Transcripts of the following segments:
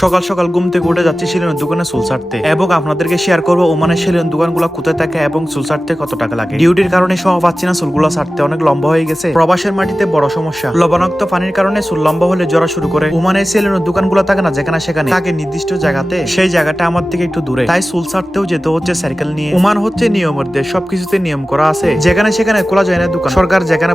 সকাল সকাল ঘুম থেকে উঠে যাচ্ছি সেলিনের দোকানে চুল ছাড়তে। এবং আপনাদেরকে শেয়ার করব, ওমানের সেলিন দোকানগুলো কোথায় থাকে এবং চুল ছাড়তে কত টাকা লাগে। ডিউটির কারণে সময় পাচ্ছি না চুলগুলো, ছাড়তে অনেক লম্বা হয়ে গেছে। প্রবাসের মাটিতে বড় সমস্যা। লবণাক্ত পানির কারণে চুল লম্বা হলে জড়া শুরু করে। ওমানের সেলিনের দোকানগুলো থাকে না যেখানে সেখানে। থাকে নির্দিষ্ট জায়গাতে। সেই জায়গাটা আমার থেকে একটু দূরে। তাই চুল ছাড়তেও যেতে হচ্ছে সাইকেল নিয়ে। ওমান হচ্ছে নিয়মের দেশ, সবকিছুতে নিয়ম করা আছে। যেখানে সেখানে খোলা যায় না দোকান। সরকার যেখানে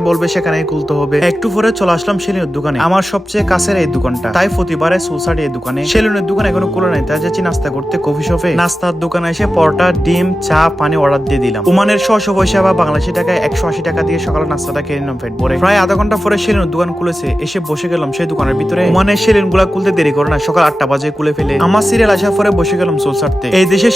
বলবে সেখানে খুলতে হবে। একটু পরে চলে আসলাম সেলিনের দোকানে। আমার সবচেয়ে কাছের এই দোকানটা। তাই প্রতিবারে সুলসাটি এই দোকানে। সেলুনের দোকান এখনও খোলা নাই, তাই যাচ্ছি নাস্তা করতে। কফি শপে নাস্তার দোকানে এসে পরোটা, ডিম, চা, পানি অর্ডার দিয়ে দিলাম। ওমানের ছশো পয়সা বা বাংলাদেশি টাকায় একশো আশি টাকা দিয়ে সকালে নাস্তাটা কিনে নিলাম পেট ভরে। প্রায় আধা ঘণ্টা পরে সেলুনের দোকান খুলেছে, এসে বসে গেলাম সেই দোকানের ভিতরে। ওমানের সেলুনগুলা খুলতে দেরি করে না, সকাল আটটা বাজে খুলে ফেলে। আমার সিরিয়াল আসার পরে বসে গেলাম চুল ছাড়তে। এই দেশের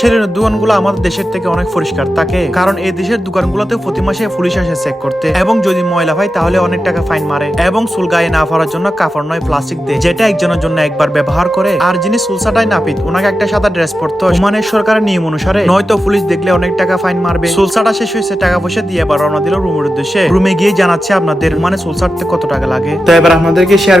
সেলুনের দোকানগুলো আমাদের দেশের থেকে অনেক পরিষ্কার থাকে, কারণ এই দেশের দোকান দোকানগুলোতে প্রতি মাসে পুলিশ আসে চেক করতে। এবং যদি ময়লা হয়, তাহলে অনেক টাকা ফাইন মারে। এবং চুল গায়ে না ফরার জন্য কাপড় নয় প্লাস্টিক দেয়, যেটা একজনের জন্য একবার ব্যবহার করে। আর যিনি সুলসাটাই নাপিত ওনাকে একটা সাদা ড্রেস পরতে। ওমানের সরকারের নিয়ম অনুসারে নয়তো পুলিশ দেখলে অনেক টাকা ফাইন মারবে। সুলসাটা শেষ হয়েছে, টাকা পয়সা দিয়ে এবার রওনা দিল রুমের উদ্দেশ্যে। রুমে গিয়ে জানাচ্ছে আপনাদের মানে সুলসাটতে কত টাকা লাগে? তো এবার আপনাদেরকে শেয়ার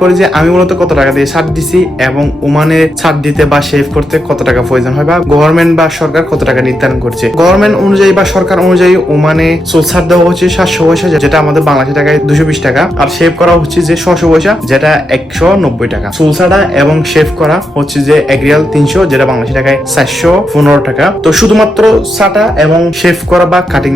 করি যে আমি মূলত কত টাকা দিয়ে ছাড় দিছি এবং ওমানে ছাড় দিতে বা সেভ করতে কত টাকা প্রয়োজন হয় বা গভর্নমেন্ট বা সরকার কত টাকা নির্ধারণ করছে। গভর্নমেন্ট অনুযায়ী বা সরকার অনুযায়ী ওমানে ছাড় দেওয়া হচ্ছে সাতশো পয়সা, যেটা আমাদের বাংলাদেশি টাকায় দুশো বিশ টাকা। আর সেভ করা হচ্ছে যে ছশো পয়সা, যেটা একশো নব্বই টাকা। সুলসাটা এবং সেভ করা হচ্ছে যে এগ্রিয়াল তিনশো, যেটা বাংলাদেশি টাকায় চারশো পনেরো টাকা। তো শুধুমাত্র ছাটা এবং শেভ করা বা কাটিং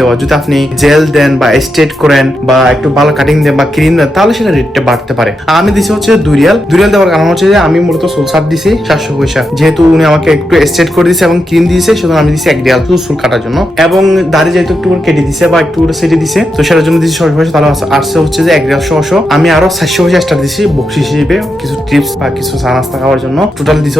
দেওয়া, যদি আপনি জেল দেন বা স্ট্রেট করেন বা একটু ভালো কাটিং দেন বা ক্রিম দেন, তাহলে সেটা রেটটা বাড়তে পারে। আমি দিছি হচ্ছে দুই রিয়াল। দেওয়ার কারণ হচ্ছে যে আমি মূলত চুল ছাট দিছি, সাতশো পয়সা। যেহেতু উনি আমাকে একটু স্ট্রেট করে দিয়েছে এবং ক্রিম দিয়েছে সেজন্য আমি দিছি এক রিয়াল শুধু কাটার জন্য। এবং দাড়ি যেহেতু একটু কেটে দিছে বা একটু সেটে দিছে, তো সেটার জন্য দিছি ছশো পয়সা, তাহলে আসছে হচ্ছে যে এক রিয়াল ছশো আমি আরও চারশো পয়সা এক্সট্রা দিছি, বকশিস হিসেবে কিছু টিপস বা কিছু চা নাস্তা খাওয়ার জন্য। টোটাল দিচ্ছে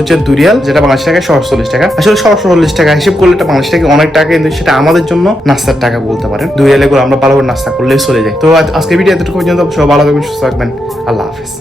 হচ্ছে দুরিয়াল যেটা বাংলাদেশ টাকায় ছশো চল্লিশ টাকা। আসলে ছশো চল্লিশ টাকা হিসেব করলে এটা বাংলাদেশ টাকা অনেক টাকা, কিন্তু সেটা আমাদের জন্য নাস্তার টাকা বলতে পারেন। দুই রিয়ালে করে আমরা ভালো করে নাস্তা করলে চলে যাই তো আজকে ভিডিও এতটুকু পর্যন্ত সব ভালো থাকবেন, সুস্থ থাকবেন। আল্লাহ হাফিজ।